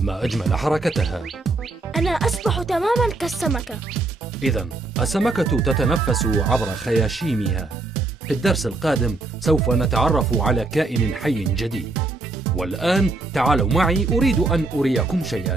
ما أجمل حركتها. أنا أسبح تماما كالسمكة. إذا السمكة تتنفس عبر خياشيمها. في الدرس القادم سوف نتعرف على كائن حي جديد. والآن تعالوا معي أريد أن أريكم شيئا.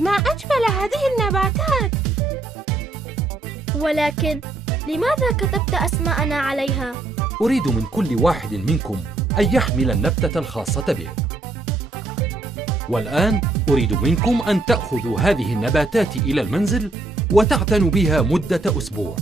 ما أجمل هذه النباتات. ولكن لماذا كتبت أسماءنا عليها؟ أريد من كل واحد منكم أن يحمل النبتة الخاصة به. والآن أريد منكم أن تأخذوا هذه النباتات إلى المنزل وتعتنوا بها مدة أسبوع.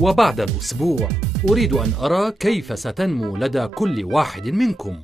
وبعد الأسبوع أريد أن أرى كيف ستنمو لدى كل واحد منكم.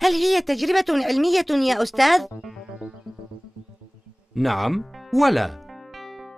هل هي تجربة علمية يا أستاذ؟ نعم ولا.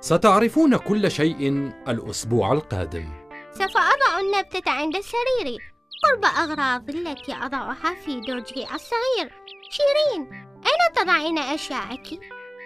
ستعرفون كل شيء الأسبوع القادم. سوف أضع النبتة عند سريري. قرب أغراضي التي أضعها في درجي الصغير. شيرين! أين تضعين أشياءك؟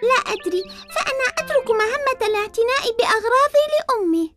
لا أدري فأنا أترك مهمة الاعتناء بأغراضي لأمي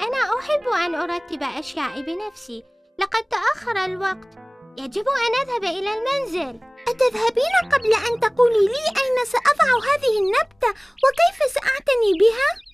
أنا أحب أن أرتب أشيائي بنفسي لقد تأخر الوقت يجب أن أذهب إلى المنزل أتذهبين قبل أن تقولي لي أين سأضع هذه النبتة وكيف سأعتني بها؟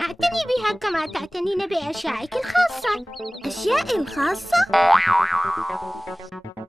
أعتني بها كما تعتنين بأشيائك الخاصة أشيائي الخاصة؟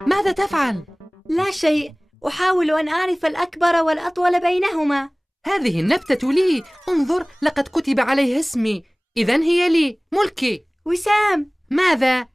ماذا تفعل؟ لا شيء أحاول أن أعرف الأكبر والأطول بينهما. هذه النبتة لي. انظر لقد كتب عليها اسمي. إذا هي لي ملكي. وسام. ماذا؟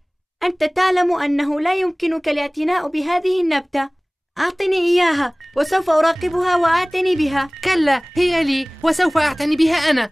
أنت تعلم أنه لا يمكنك الاعتناء بهذه النبتة. أعطني إياها وسوف أراقبها وأعتني بها. كلا هي لي وسوف أعتني بها أنا.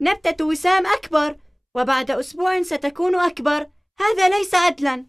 نبتة وسام أكبر وبعد أسبوع ستكون أكبر. هذا ليس عدلا.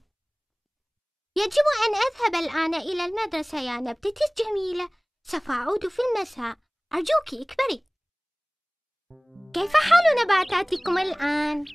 يجب أن أذهب الآن إلى المدرسة يا نبتتي الجميلة. سوف أعود في المساء. أرجوك اكبري كيف حال نباتاتكم الآن؟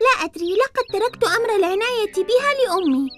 لا أدري لقد تركت أمر العناية بها لأمي.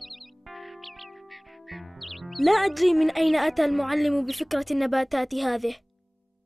لا أدري من أين أتى المعلم بفكرة النباتات هذه.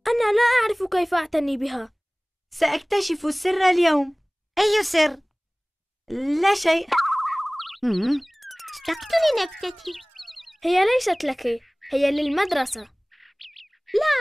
أنا لا أعرف كيف أعتني بها. سأكتشف السر اليوم. أي سر؟ لا شيء. اشتقت لنبتتي هي ليست لك هي للمدرسة. لا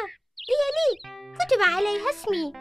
هي لي. كتب عليها اسمي.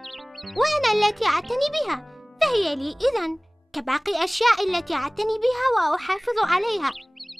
وأنا التي أعتني بها. فهي لي إذا كباقي أشياء التي أعتني بها وأحافظ عليها.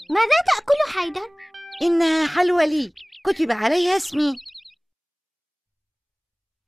ماذا تأكل حيدر؟ إنها حلوى لي. كتب عليها اسمي.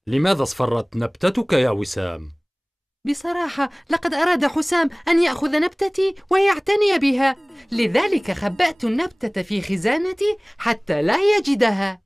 لماذا اصفرت نبتتك يا وسام؟ بصراحة لقد أراد حسام أن يأخذ نبتتي ويعتني بها. لذلك خبأت النبتة في خزانتي حتى لا يجدها.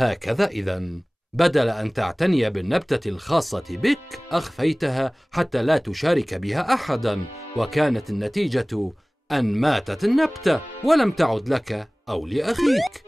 هكذا إذا بدل أن تعتني بالنبتة الخاصة بك أخفيتها حتى لا تشارك بها أحدا. وكانت النتيجة أن ماتت النبتة ولم تعد لك أو لأخيك.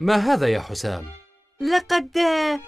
ما هذا يا حسام؟ لقد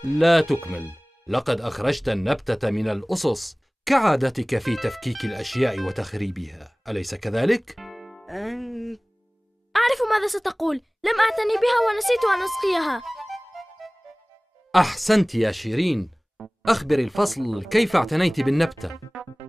لا تكمل. لقد أخرجت النبتة من الأصص كعادتك في تفكيك الأشياء وتخريبها. أليس كذلك؟ أعرف ماذا ستقول. لم أعتني بها ونسيت أن أسقيها. أحسنت يا شيرين. أخبر الفصل كيف اعتنيت بالنبتة.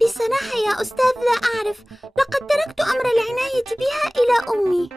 بصراحة يا أستاذ لا أعرف. لقد تركت أمر العناية بها إلى أمي.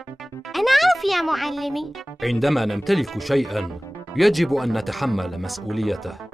أنا أعرف يا معلمي. عندما نمتلك شيئا يجب أن نتحمل مسؤوليته.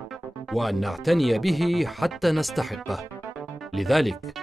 وأن نعتني به حتى نستحقه. لذلك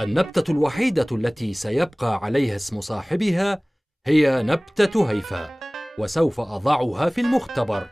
النبتة الوحيدة التي سيبقى عليها اسم صاحبها هي نبتة هيفاء وسوف أضعها في المختبر.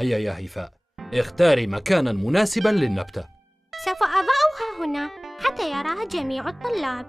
هيا يا هيفاء اختاري مكانا مناسبا للنبتة. سوف أضعها هنا حتى يراها جميع الطلاب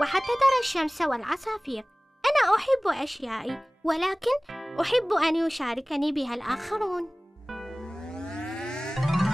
وحتى ترى الشمس والعصافير. أنا أحب أشيائي ولكن أحب أن يشاركني بها الآخرون.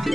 لا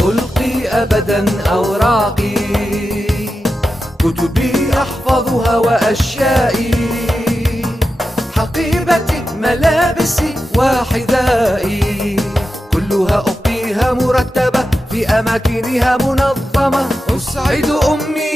ألقي أبدا أوراقي. كتبي أحفظها وأشيائي. حقيبتي ملابسي وحذائي. كلها أبقيها مرتبة في أماكنها منظمة. أسعد أمي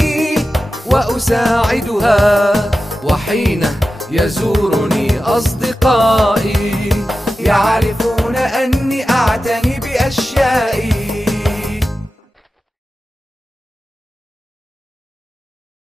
وأساعدها وحين يزورني أصدقائي يعرفون أني